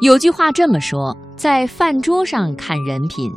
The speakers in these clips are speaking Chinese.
有句话这么说，在饭桌上看人品，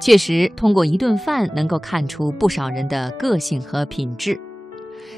确实通过一顿饭能够看出不少人的个性和品质。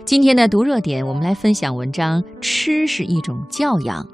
今天的读热点，我们来分享文章：吃是一种教养。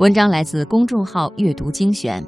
文章来自公众号阅读精选。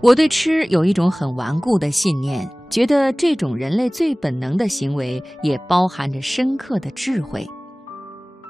我对吃有一种很顽固的信念，觉得这种人类最本能的行为，也包含着深刻的智慧。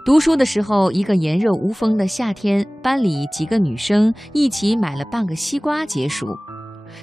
读书的时候，一个炎热无风的夏天，班里几个女生一起买了半个西瓜解暑。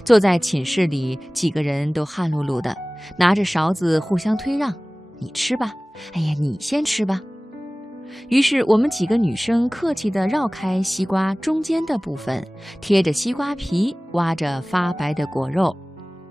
坐在寝室里，几个人都汗漉漉的，拿着勺子互相推让：“你吃吧，哎呀，你先吃吧。”于是我们几个女生客气地绕开西瓜中间的部分，贴着西瓜皮，挖着发白的果肉。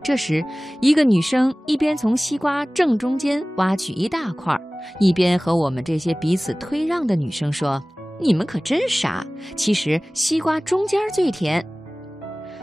这时，一个女生一边从西瓜正中间挖取一大块，一边和我们这些彼此推让的女生说：“你们可真傻！其实西瓜中间最甜。”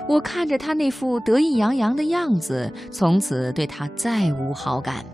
我看着她那副得意洋洋的样子，从此对她再无好感。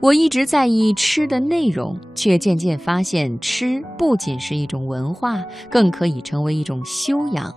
我一直在意吃的内容，却渐渐发现，吃不仅是一种文化，更可以成为一种修养。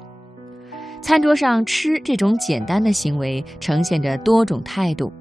餐桌上吃这种简单的行为，呈现着多种态度。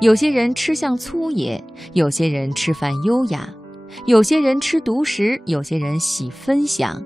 有些人吃相粗野，有些人吃饭优雅，有些人吃独食，有些人喜分享，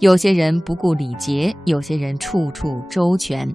有些人不顾礼节，有些人处处周全。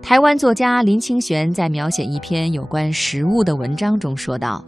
台湾作家林清玄在描写一篇有关食物的文章中说道：“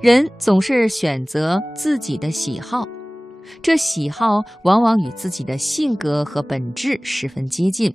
人总是选择自己的喜好。”这喜好往往与自己的性格和本质十分接近，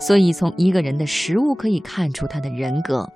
所以从一个人的食物可以看出他的人格。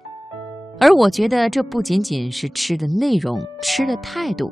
而我觉得这不仅仅是吃的内容、吃的态度，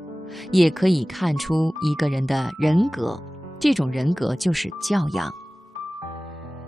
也可以看出一个人的人格。这种人格就是教养。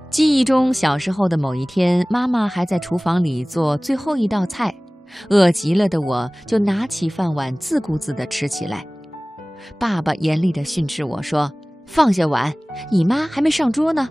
记忆中，小时候的某一天，妈妈还在厨房里做最后一道菜，饿极了的我就拿起饭碗自顾自地吃起来。爸爸严厉地训斥我说：“放下碗，你妈还没上桌呢。”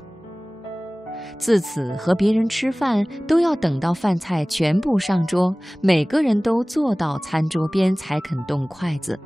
自此，和别人吃饭都要等到饭菜全部上桌，每个人都坐到餐桌边才肯动筷子。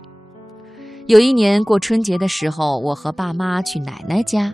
有一年过春节的时候，我和爸妈去奶奶家，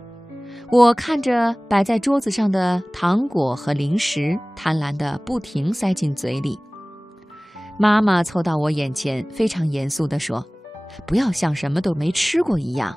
我看着摆在桌子上的糖果和零食，贪婪的不停塞进嘴里。妈妈凑到我眼前，非常严肃地说。不要像什么都没吃过一样。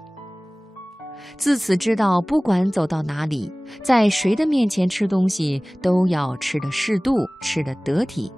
自此知道，不管走到哪里，在谁的面前吃东西，都要吃的适度，吃的得体。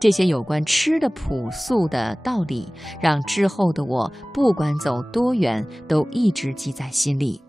这些有关吃的朴素的道理，让之后的我不管走多远，都一直记在心里。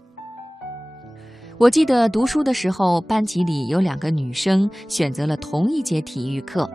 我记得读书的时候，班级里有两个女生选择了同一节体育课，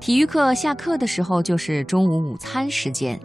体育课下课的时候就是中午午餐时间。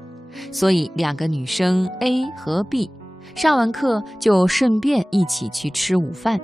所以，两个女生 A 和 B 上完课就顺便一起去吃午饭。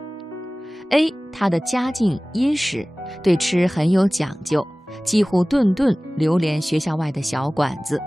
A 她的家境殷实，对吃很有讲究，几乎顿顿流连学校外的小馆子；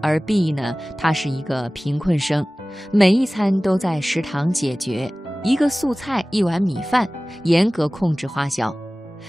而 B 呢，她是一个贫困生，每一餐都在食堂解决，一个素菜一碗米饭，严格控制花销。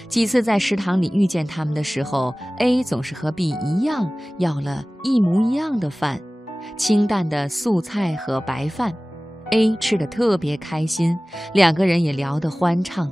几次在食堂里遇见他们的时候，A 总是和 B 一样要了一模一样的饭，清淡的素菜和白饭。A 吃的特别开心，两个人也聊得欢畅。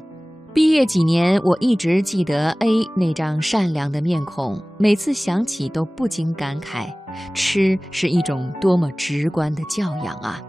毕业几年，我一直记得 A 那张善良的面孔，每次想起都不禁感慨：吃是一种多么直观的教养啊！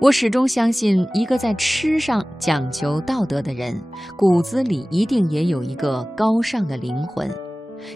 我始终相信，一个在吃上讲求道德的人，骨子里一定也有一个高尚的灵魂。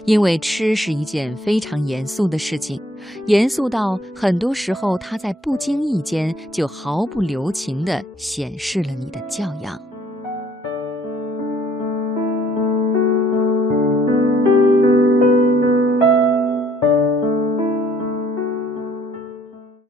因为吃是一件非常严肃的事情，严肃到很多时候，他在不经意间就毫不留情地显示了你的教养。